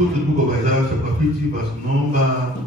go to the book of Isaiah chapter 50 verse number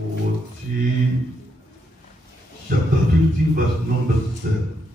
40 chapter 50 verse number 7.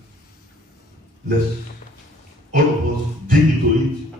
Let's all of us dig into it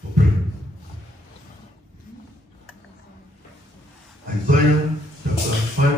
for prayer. Isaiah chapter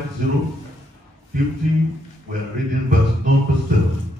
50, 50, we are reading verse number 7.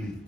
Belief.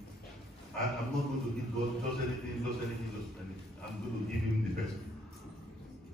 I, I'm not going to give God just anything, just anything, just anything. I'm going to give him the best.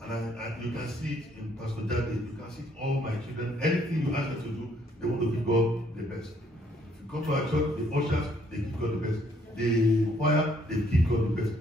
And I, I, you can see it in Pastor Daddy. You can see it all my children. Anything you ask them to do, they want to give God the best. If you come to our church, the ushers, they give God the best. The choir, they give God the best.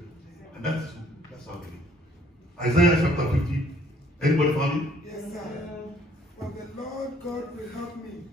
And that's that's how they Isaiah chapter 50. Anybody found it? Yes, sir. For the Lord God will help me.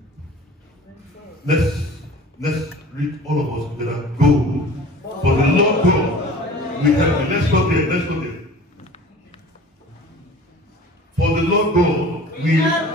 Let's let's read all of us together. Go. For the Lord God help me. Let's go there. Let's go there. For the Lord God will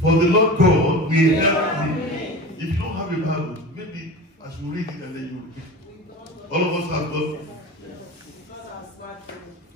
for the Lord God will help me. If you don't have a Bible, maybe as you read it and then you repeat. All of us have God.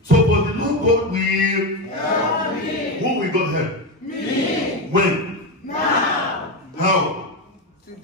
So for the Lord God will help me. Who will God help? Me. When?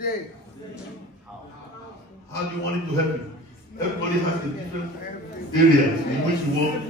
Today. How do you want him to help you? Everybody has a different areas in which you want.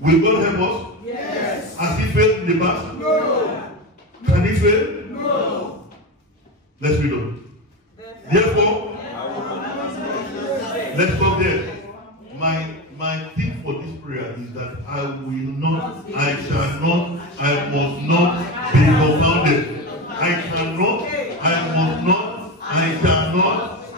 Will God help us? Yes. Has he failed in the past? No. Can he fail? No. Let's read on. Therefore, let's stop there. My my thing for this prayer is that I will not, I shall not, must not be confounded. I cannot,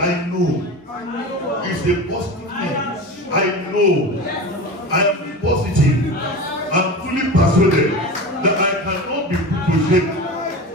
I know it's a positive thing. I know I am positive. I'm fully persuaded that I cannot be put to shame.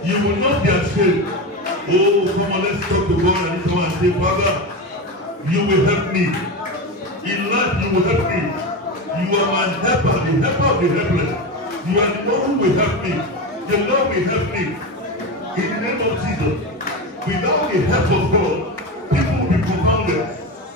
You will not be ashamed. Oh, come on, let's talk to God and come and say, Father, you will help me. In life, you will help me. You are my helper, the helper of the helpless. You are the one who will help me. The Lord will help me. In the name of Jesus. Without the help of God,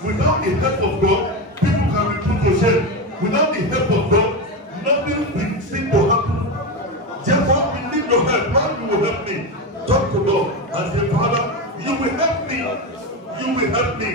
Without the help of God, people can be put to shame. Without the help of God, nothing will seem to happen. Therefore, we need your help. Lord, you will help me. Talk to God and say, Father, you will help me. You will help me.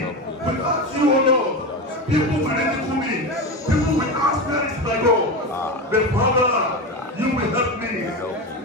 Without you, O Lord, people will ridicule me. People will ask, where is my God? But Father, you will help me.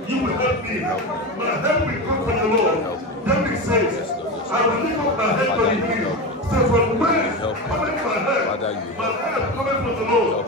You will help me. My help will come from the Lord. David says, I will lift up my head to the hill. From whence cometh my help? My help cometh from the Lord.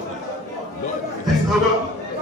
This hour,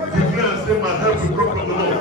declare and say, my help will come from the Lord.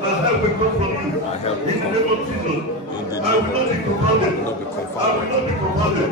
My help will come from you. In the name of Jesus. I will not be confounded. I will not be confounded.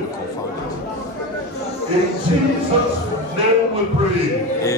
In Jesus' name we pray.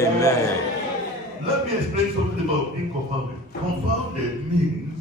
Amen. Let me explain something about being confounded. Confounded means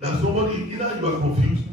that somebody, either you are confused,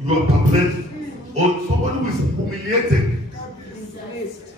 you are perplexed, or somebody who is humiliated,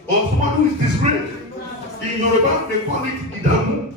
or somebody who is disgraced. In Yoruba, they call it idamu.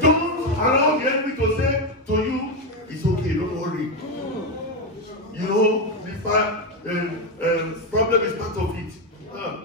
Don't allow the enemy to say to you, it's okay, don't worry. You know, the fact, um, um, problem is part of it. Ah,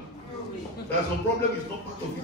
There's some problem is not part of it.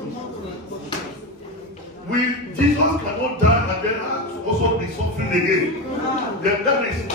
We, Jesus cannot die and then also be suffering again. Then that is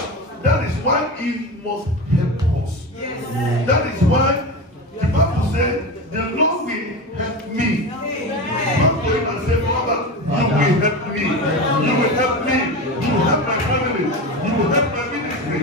That is why he must help us. Yes. That is why the Bible said, the Lord will help me. Not going and said, Father, you will help me. You will help me. You will help my family. You will help my ministry.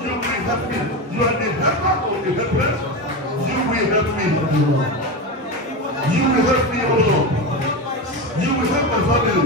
You will help me. You are the helper of the helpless. You will help me. You will help me, O Lord. You will help my family.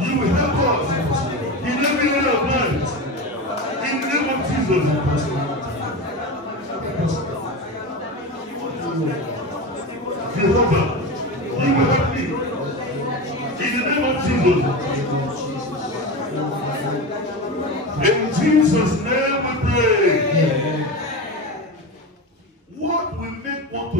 You will help us.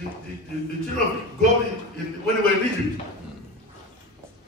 The, the, the, children of God in, in, when they were in Egypt,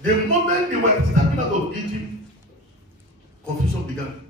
the moment they were stepping out of Egypt, confusion began.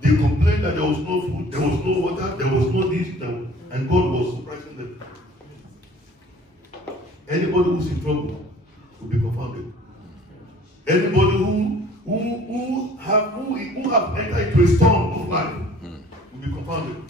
They complained that there was no food, there was no water, there was no this, and God was surprising them. Anybody who's in trouble will be confounded. Anybody who who who have who, who have entered into a storm of life will be confounded.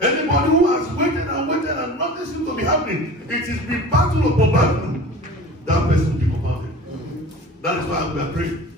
Anybody who has waited and waited and nothing seems to be happening, it is the battle upon battle. That person will be confounded. That is why we are praying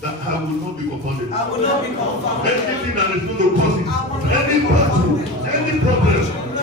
that I will not be confounded. I will not be confounded. Anything that is going to cause it, any battle, any problem,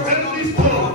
any storm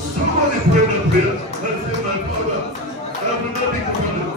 Somebody pray that prayer and say, My Father, I will not be confounded.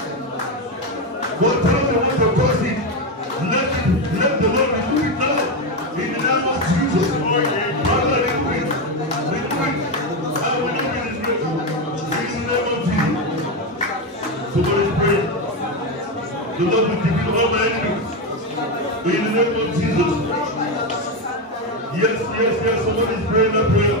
Yes, yes, yes. Somebody pray that prayer.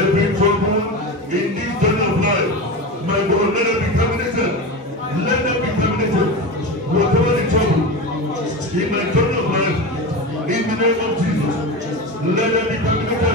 Every trouble in this journey of life, my God, let it be terminated. Let it be terminated. Whatever the trouble in my journey of life, in the name of Jesus, let it be terminated.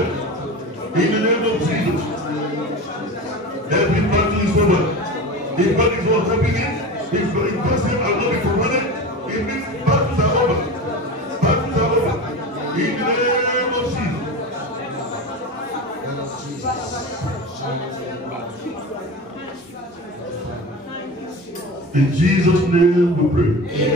In Jesus' name we pray.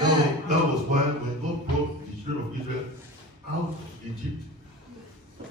Now, that was why when God brought the children of Israel out of Egypt,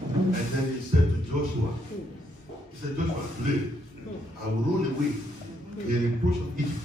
and then he said to Joshua, he said, Joshua, today I will roll away the reproach of Egypt.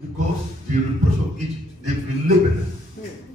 Because the reproach of Egypt, they've been labeled.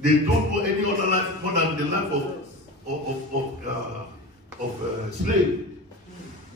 They don't know any other life more than the life of of of,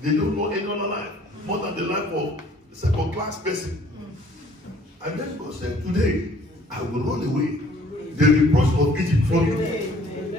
They don't know any other life more than the life of the second class person. And then God said, Today I will roll away the reproach of Egypt from you.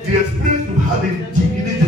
The experience we had in Egypt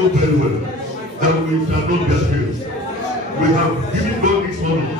know very well that we cannot be ashamed. We have given God this money.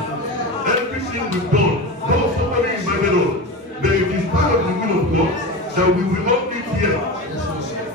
Everything we've done, though somebody invited us, that it is part of the will of God that we will not meet here.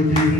And you.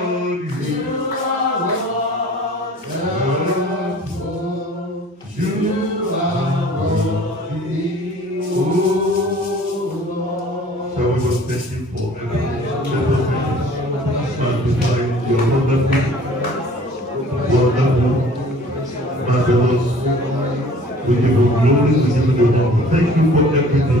And give you the honor. Thank you for everything.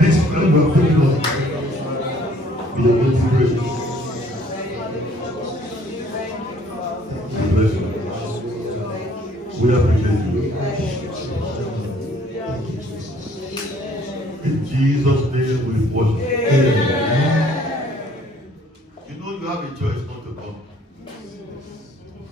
This time we are taking us. We are going to praise. We. We appreciate you. In Jesus' name we worship. You know you have a choice not to come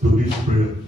to this prayer.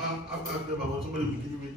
Ah, after I pray my money, somebody will give me.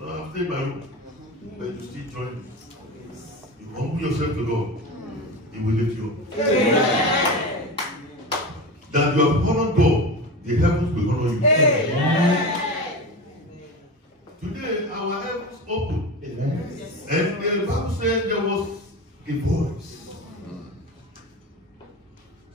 No, I've stayed in my room. Hmm. But you still join. me. You humble yourself to God. Hmm. He will lift you up. That you have honored God, the heavens will honor you. Today, our heavens open. And the Bible said there was a voice. Hmm.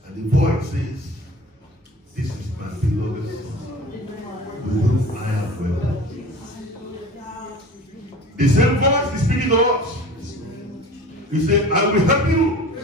And the voice says, The same voice is speaking to us. He said, I will help you.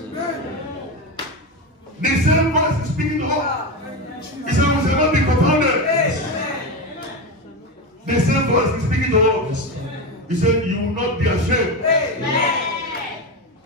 The same voice is speaking to us. He said, We shall not be confounded. The same voice is speaking to us. He said, You will not be ashamed.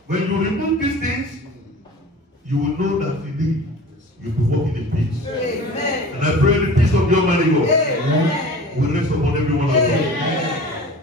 When you remove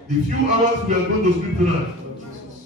The few hours we are going to sleep tonight,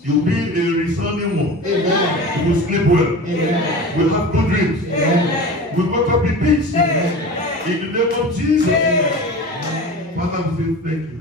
you'll be a resounding one. You will sleep well. We'll have good dreams. We'll wake up in peace. In the name of Jesus. Father, we say thank you.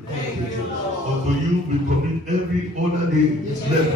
Unto you we commit every other day left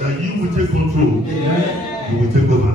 that you will take control. You will take over.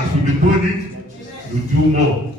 As we be doing it, you do more.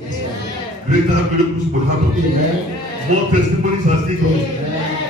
Greater miracles will happen. More testimonies are still coming.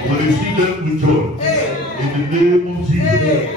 We receive them with joy. In the name of Jesus.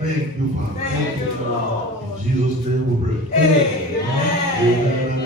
Thank you, Father. In Jesus' name we pray. Amen.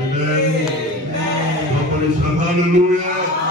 Amen. Somebody shout hallelujah.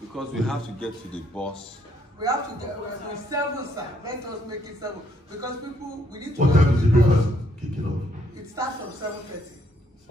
Because we have to get to the bus. We have to get, we're going seven, sir. Let us make it seven. Because people, we need to. What time is the breakfast kicking off? It starts from seven thirty.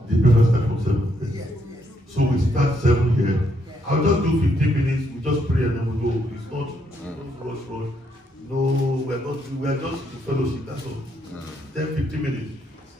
The breakfast starts from seven. Yes, yes. So we start seven here. I'll just do 15 minutes. We just pray and then we go. It's not no rush, rush. No, we're not. We are just in fellowship. That's all. 10, 15 minutes.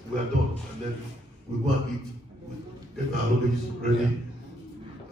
We are done, and then we go and eat. We get our luggage ready, and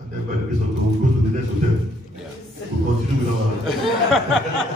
then by the grace of God, we go to the next hotel. Yeah. We continue with our.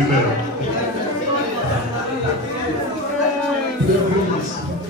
Amen.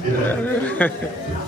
Yeah.